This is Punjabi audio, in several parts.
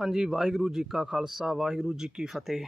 ਹਾਂਜੀ, ਵਾਹਿਗੁਰੂ ਜੀ ਕਾ ਖਾਲਸਾ, ਵਾਹਿਗੁਰੂ ਜੀ ਕੀ ਫਤਿਹ।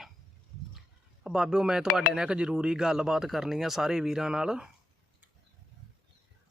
ਬਾਬਿਓ, ਮੈਂ ਤੁਹਾਡੇ ਨਾਲ ਇੱਕ ਜ਼ਰੂਰੀ ਗੱਲਬਾਤ ਕਰਨੀ ਆ ਸਾਰੇ ਵੀਰਾਂ ਨਾਲ।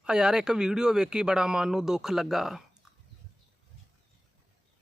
ਆ ਯਾਰ, ਇੱਕ ਵੀਡੀਓ ਵੇਖੀ, ਬੜਾ ਮਨ ਨੂੰ ਦੁੱਖ ਲੱਗਾ।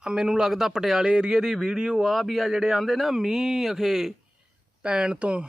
ਆ ਮੈਨੂੰ ਲੱਗਦਾ ਪਟਿਆਲੇ ਏਰੀਆ ਦੀ ਵੀਡੀਓ ਆ ਵੀ ਆ ਜਿਹੜੇ ਆਂਦੇ ਨਾ ਮੀਂਹ ਅਖੇ ਪੈਣ ਤੋਂ,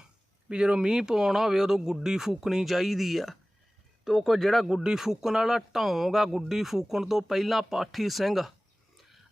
ਵੀ ਜਦੋਂ ਮੀਂਹ ਪਵਾਉਣਾ ਹੋਵੇ ਉਦੋਂ ਗੁੱਡੀ ਫੂਕਣੀ ਚਾਹੀਦੀ ਆ। ਤੇ ਉਹ ਕੋਈ ਜਿਹੜਾ ਗੁੱਡੀ ਫੂਕਣ ਵਾਲਾ ਢੌਂਗਾ ਗੁੱਡੀ ਫੂਕਣ ਤੋਂ ਪਹਿਲਾਂ ਪਾਠੀ ਸਿੰਘ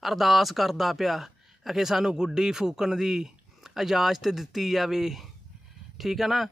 ਅਰਦਾਸ ਕਰਦਾ ਪਿਆ ਅਖੇ ਸਾਨੂੰ ਗੁੱਡੀ ਫੂਕਣ ਦੀ ਇਜਾਜ਼ਤ ਦਿੱਤੀ ਜਾਵੇ। ਠੀਕ ਹੈ ਨਾ?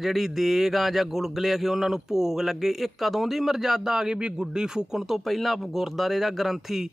ਜਿਹੜੀ ਦੇਗ ਆ ਜਾਂ ਗੁਲਗਲੇ ਅਖੇ ਉਹਨਾਂ ਨੂੰ ਭੋਗ ਲੱਗੇ। ਇਹ ਕਦੋਂ ਦੀ ਮਰਜ਼ਾਦਾ ਆ ਗਈ ਵੀ ਗੁੱਡੀ ਫੂਕਣ ਤੋਂ ਪਹਿਲਾਂ ਗੁਰਦਾਰੇ ਦਾ ਗ੍ਰੰਥੀ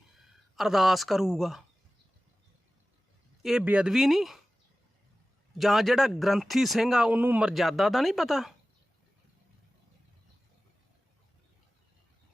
ਅਰਦਾਸ ਕਰੂਗਾ? ਇਹ ਬੇਅਦਬੀ ਨਹੀਂ? ਜਾਂ ਜਿਹੜਾ ਗ੍ਰੰਥੀ ਸਿੰਘ ਆ, ਉਹਨੂੰ ਮਰਜ਼ਾਦਾ ਦਾ ਨਹੀਂ ਪਤਾ?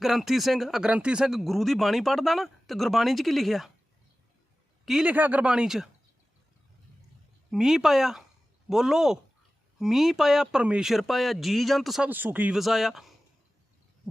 ਗ੍ਰੰਥੀ ਸਿੰਘ ਗ੍ਰੰਥੀ ਸਿੰਘ ਗੁਰੂ ਦੀ ਬਾਣੀ ਪੜ੍ਹਦਾ ਨਾ, ਤੇ ਗੁਰਬਾਣੀ 'ਚ ਕੀ ਲਿਖਿਆ? ਕੀ ਲਿਖਿਆ ਗੁਰਬਾਣੀ 'ਚ? ਮੀਂਹ ਪਾਇਆ, ਬੋਲੋ। ਮੀਂਹ ਪਾਇਆ, ਪਰਮੇਸ਼ਰ ਪਾਇਆ, ਜੀ ਜੰਤ ਸਭ ਸੁਖੀ ਵਸਾਇਆ।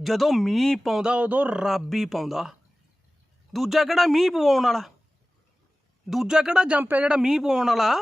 ਜਦੋਂ ਮੀਂਹ ਪਾਉਂਦਾ, ਉਦੋਂ ਰੱਬ ਹੀ ਪਾਉਂਦਾ। ਦੂਜਾ ਕਿਹੜਾ ਮੀਂਹ ਪਵਾਉਣ ਵਾਲਾ? ਦੂਜਾ ਕਿਹੜਾ ਜੰਪਿਆ ਜਿਹੜਾ ਮੀਂਹ ਪਵਾਉਣ ਵਾਲਾ?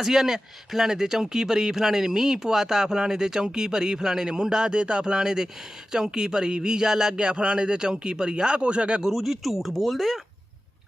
ਅਸੀਂ ਆਨੇ ਫਲਾਣੇ ਦੇ ਚੌਂਕੀ ਭਰੀ, ਫਲਾਣੇ ਨੇ ਮੀਂਹ ਪਵਾਤਾ, ਫਲਾਣੇ ਦੇ ਚੌਂਕੀ ਭਰੀ, ਫਲਾਣੇ ਨੇ ਮੁੰਡਾ ਦੇਤਾ ਫਲਾਣੇ ਦੇ ਚੌਂਕੀ ਭਰੀ ਵੀਜ਼ਾ ਲੱਗ ਗਿਆ, ਫਲਾਣੇ ਦੇ ਚੌਂਕੀ ਭਰੀ ਆਹ ਕੁਛ ਹੈਗਾ ਗੁਰੂ ਜੀ ਝੂਠ ਬੋਲਦੇ ਆ?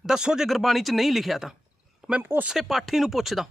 ਦੱਸੋ ਜੇ ਗੁਰਬਾਣੀ 'ਚ ਨਹੀਂ ਲਿਖਿਆ ਤਾਂ। ਮੈਂ ਉਸੇ ਪਾਠੀ ਨੂੰ ਪੁੱਛਦਾ।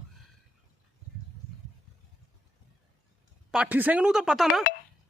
ਪਾਠੀ ਸਿੰਘ ਨੂੰ ਤਾਂ ਪਤਾ ਨਾ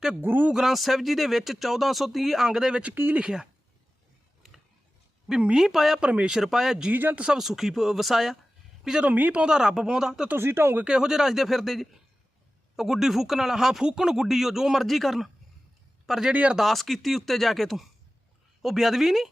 ਕਿ ਗੁਰੂ ਗ੍ਰੰਥ ਸਾਹਿਬ ਜੀ ਦੇ ਵਿੱਚ 1430 ਅੰਗ ਦੇ ਵਿੱਚ ਕੀ ਲਿਖਿਆ? ਵੀ ਮੀਂਹ ਪਾਇਆ, ਪਰਮੇਸ਼ਰ ਪਾਇਆ ਜੀ ਜੰਤ ਸਭ ਸੁਖੀ ਵਸਾਇਆ। ਵੀ ਜਦੋਂ ਮੀਂਹ ਪਾਉਂਦਾ, ਰੱਬ ਪਾਉਂਦਾ, ਤਾਂ ਤੁਸੀਂ ਢੋਂਗ ਕਿਹੋ ਜਿਹੇ ਰਜਦੇ ਫਿਰਦੇ ਜੀ? ਉਹ ਗੁੱਡੀ ਫੂਕਣ ਵਾਲਾ, ਹਾਂ, ਫੂਕਣ ਗੁੱਡੀ ਉਹ, ਜੋ ਮਰਜ਼ੀ ਕਰਨ। ਪਰ ਜਿਹੜੀ ਅਰਦਾਸ ਕੀਤੀ ਉੱਤੇ ਜਾ ਕੇ ਤੂੰ, ਉਹ ਬੇਅਦਬੀ ਨਹੀਂ?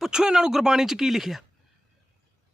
ਪੁੱਛੋ ਇਹਨਾਂ ਨੂੰ ਗੁਰਬਾਣੀ 'ਚ ਕੀ ਲਿਖਿਆ।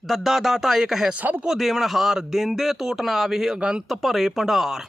ਦੱਦਾ ਦਾਤਾ ਏਕ ਹੈ, ਸਭ ਕੋ ਦੇਵਨ ਹਾਰ, ਦਿੰਦੇ ਟੋਟ ਨਾ ਆਵੇ ਅਗੰਤ ਭਰੇ ਭੰਡਾਰ।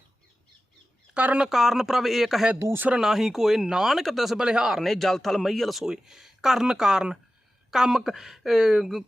ਕਰਨ ਕਾਰਨ ਪ੍ਰਭ ਏਕ ਹੈ, ਦੂਸਰ ਨਾਹੀ ਕੋਏ, ਨਾਨਕ ਤਿਸ ਬਲਿਹਾਰ ਨੇ ਜਲ ਥਲ ਮਈਲ ਸੋਏ। ਕਰਨ ਕਾਰਨ ਕੰਮ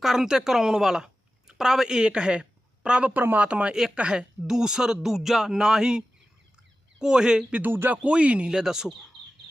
ਕਰਨ ਤੇ ਕਰਾਉਣ ਵਾਲਾ। ਪ੍ਰਭ ਏਕ ਹੈ, ਪ੍ਰਭ ਪ੍ਰਮਾਤਮਾ ਇੱਕ ਹੈ, ਦੂਸਰ ਦੂਜਾ ਨਾ ਹੀ ਕੋਹੇ ਵੀ ਦੂਜਾ ਕੋਈ ਨਹੀਂ, ਲੈ ਦੱਸੋ।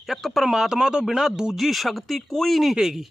ਇੱਕ ਪ੍ਰਮਾਤਮਾ ਤੋਂ ਬਿਨਾ ਦੂਜੀ ਸ਼ਕਤੀ ਕੋਈ ਨਹੀਂ ਹੈਗੀ।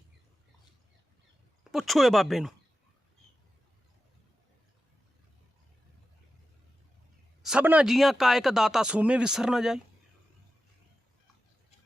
ਪੁੱਛੋ ਇਹ ਬਾਬੇ ਨੂੰ। ਸਭਨਾ ਜੀਆਂ ਕਾਇਕ ਦਾਤਾ ਸੋਮੇ ਵਿਸਰ ਨਾ ਜਾਏ।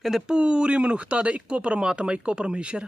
ਕਹਿੰਦੇ ਪੂਰੀ ਮਨੁੱਖਤਾ ਦੇ ਇੱਕੋ ਪ੍ਰਮਾਤਮਾ, ਇੱਕੋ ਪਰਮੇਸ਼ਰ ਆ।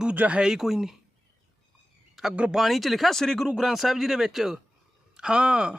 ਦੂਜਾ ਹੈ ਹੀ ਕੋਈ ਨਹੀਂ। ਆ ਗੁਰਬਾਣੀ ਚ ਲਿਖਿਆ ਸ੍ਰੀ ਗੁਰੂ ਗ੍ਰੰਥ ਸਾਹਿਬ ਜੀ ਦੇ ਵਿੱਚ, ਹਾਂ,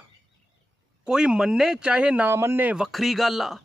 ਕੋਈ ਮੰਨੇ ਚਾਹੇ ਨਾ ਮੰਨੇ ਵੱਖਰੀ ਗੱਲ ਆ,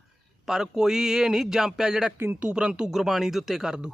ਪਰ ਕੋਈ ਇਹ ਨਹੀਂ ਜੰਪਿਆ ਜਿਹੜਾ ਕਿੰਤੂ ਪਰੰਤੂ ਗੁਰਬਾਣੀ ਦੇ ਉੱਤੇ ਕਰ ਦੂ।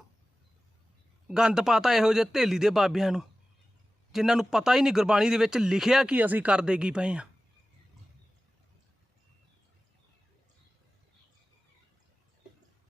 ਗੰਦ ਪਾਤਾ ਇਹੋ ਜਿਹੇ ਢੇਲੀ ਦੇ ਬਾਬਿਆਂ ਨੂੰ, ਜਿਨ੍ਹਾਂ ਨੂੰ ਪਤਾ ਹੀ ਨਹੀਂ ਗੁਰਬਾਣੀ ਦੇ ਵਿੱਚ ਲਿਖਿਆ ਕਿ ਅਸੀਂ ਕਰਦੇ ਕੀ ਪਏ ਆ।